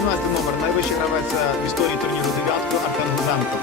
17 номер найвищий гравець е, в історії турніру дев'ятку Артем Гузенко.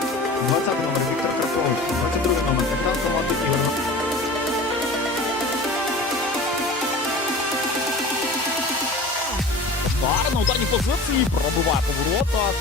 20 номер Віктор Кракович. 22 номер капітан команди Ігор. Шар на ударній позиції пробиває по воротах.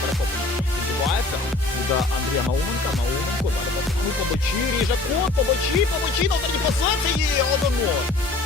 Перехоплення відбувається. Буде Андрія Науменка. Науменко далі по по бочі. Ріже кот, по бочі, по бочі на ударній позиції. 1-0.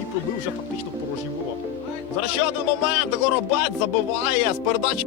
І пробив вже фактично в ворота. Зараз ще один момент. Горобець забиває з передачі.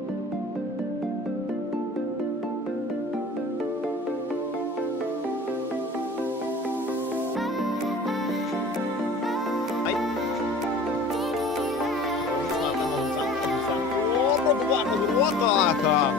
Воротах.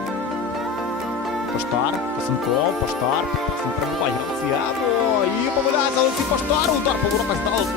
Поштар, Пасенков, Поштар, Пасен пробиває Грациано і помиляється Олексій Поштар, удар по воротах здалося.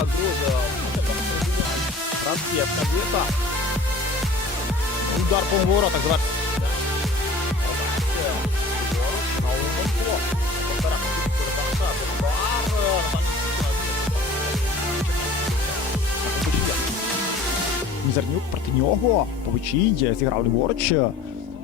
Так, друзі, Францівська діта. Удар по воротах завершується. Науменко. Полтора передача. Удар. Мізернюк проти нього. Повичій зіграв ліворуч.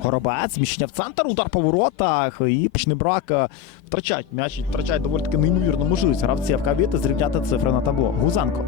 Горобець, зміщення в центр, удар по воротах. І почне брак. е, Втрачають м'яч, втрачають доволі таки неймовірну можливість гравці ФК зрівняти цифри на табло. Гузенко.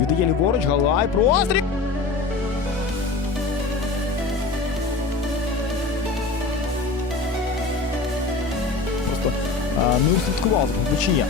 Віддає ліворуч, Галай, простріл! Просто е, не услідкував Бучія.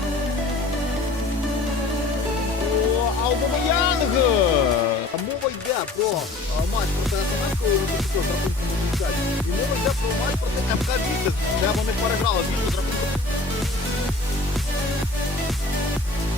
Аубамеянг! Мова йде про матч проти Атаманського Олімпійського з рахунком 0-5. І мова йде про матч проти МК Вітес, де вони переграли з рахунком.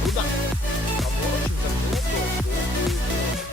Удар. Праворуч, Зернов, Відбувається.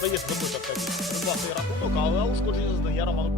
І здається, забито так. Власний рахунок, але ушкодження здає Роман.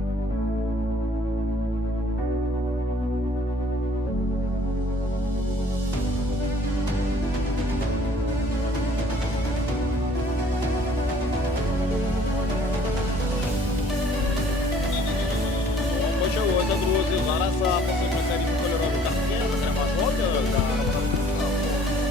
Почалося, друзі. Зараз посипляться різні кольорові картки. Зокрема, жовті.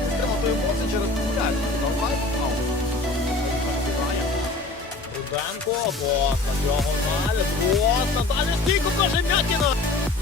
Стримати емоції через популяцію. Давай. Руденко, Коста, діагональ, Коста, далі стійку каже Мякіна.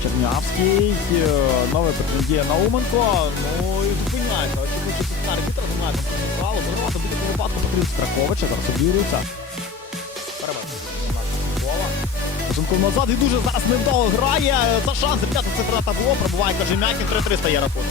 Чернявський, е, новий претендіє Науменко, ну і зупиняється. Очікуючи тут арбітра, знає контрольну праву, вигравати в будь-якому випадку потрібно Страховича, зараз обігрується. Перевезли. Назад і дуже зараз невдало грає. Це шанс зрівняти цифри на табло, пробуває Кажем'якін, 3-3 стає рахунок.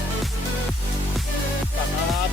Так,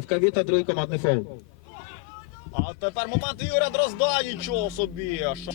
ФК Віта, другий командний фол. А тепер момент Ігоря Дрозда, нічого собі. а Що?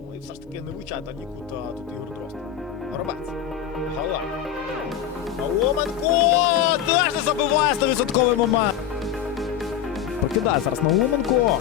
Ну все ж таки не вичай та нікуди, а тут Ігор Дрозд. Робець. Галай. Науменко! Теж не забиває 100% момент. Прокидає зараз Науменко.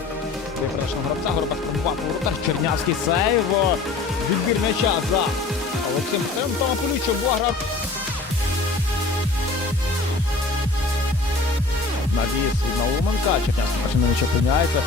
Виграшного гравця, Горобець пробував у воротах. Чернявський сейв. Відбір м'яча за Олексієм Тамаполічем. Була гра Навіс від Науменка. Чернявський перший на м'ячі опиняється.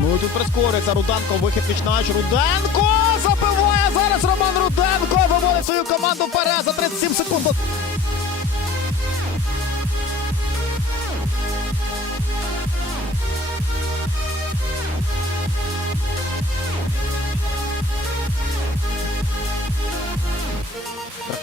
Ну і тут прискорюється Руденко, вихід вічнач. Руденко забиває зараз Роман Руденко. Виводить свою команду вперед за 37 секунд.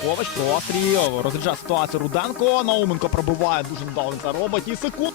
Петрович, простріл, розряджає ситуацію Руденко. Науменко пробиває, дуже недовго він це робить. І секунд.